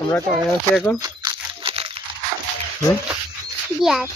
আমরা কোথায় আছি এখন। Yes.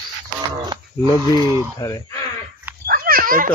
নদীর ধারে। তাই তো?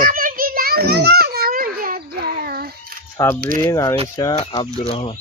সাবরিন আনিসা আব্দুর রহমান।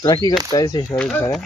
তোরা কি করতে আছিস নদীর ধারে?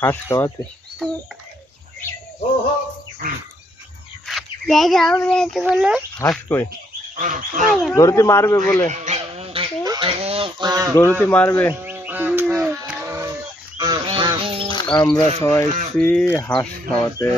হাঁস খাওয়াতে হাঁস কই? গরুতি মারবে বলে। গরুতি মারবে। আমরা সবাই এসছি হাঁস খাওয়াতে।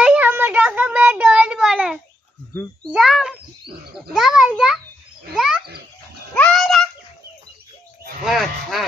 এই আমার ডল বলে। যা যা ভাই যা যা। যা যা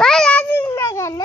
ভাই আসিস না কেন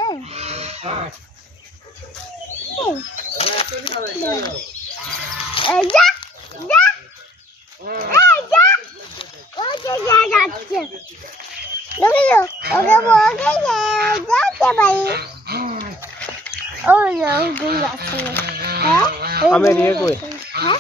আমের ইয়ে কই? হ্যাঁ?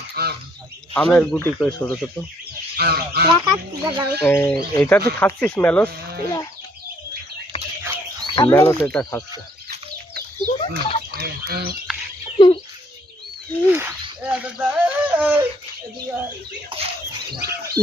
আমের গুটি কই ছোট ছোট? এইটা তুই খাচ্ছিস মেলস? মেলস এটা খাচ্ছে।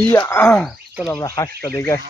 ইয়া চলো আমরা হাঁসটা দেখে আসি।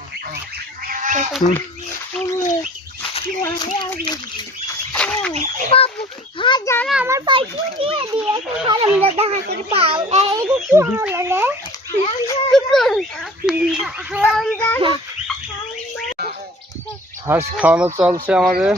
হাঁস খাওয়ানো চলছে আমাদের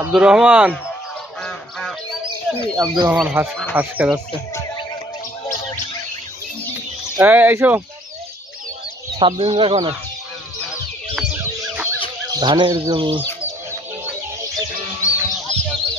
আব্দুর রহমান আব্দুর রহমান হাঁস হাঁস খেলাচ্ছে এই এইসো সাত দিন রাখো না। ধানের জমি।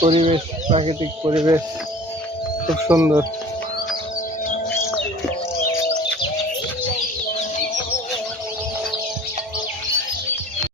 পরিবেশ, প্রাকৃতিক পরিবেশ। খুব সুন্দর।